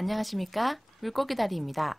안녕하십니까? 물고기 다리입니다.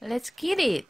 Let's get it!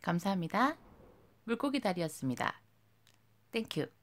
감사합니다. 물고기 다리였습니다. 땡큐.